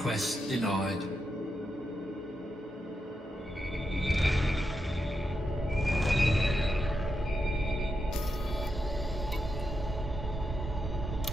Request denied.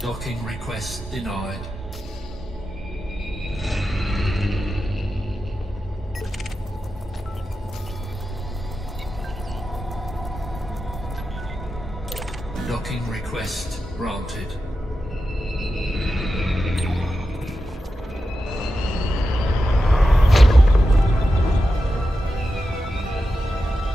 Docking request denied.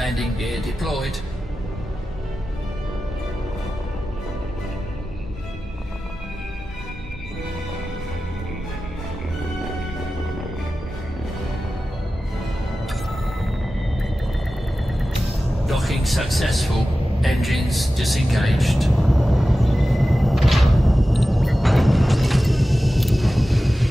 Landing gear deployed.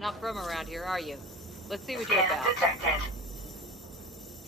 Not from around here, are you? Let's see what you're about. detected.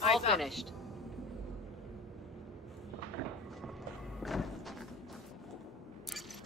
All Eyes up. finished.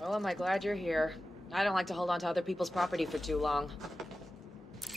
Oh, am I glad you're here. I don't like to hold on to other people's property for too long.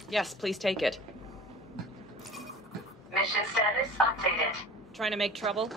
Yes, please take it. Mission status updated. Trying to make trouble?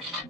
Bye.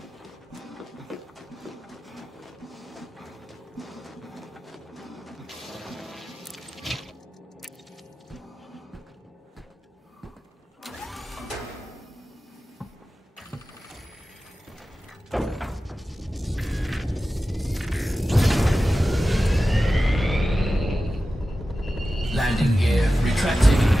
Gear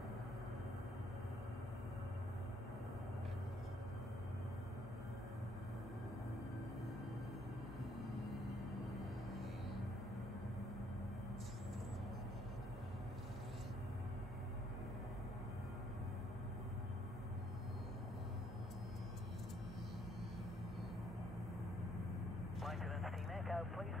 please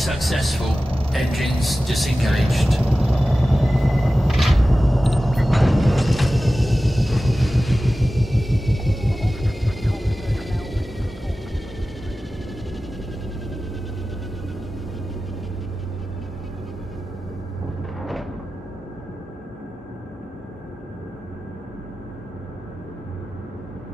successful. Engines disengaged.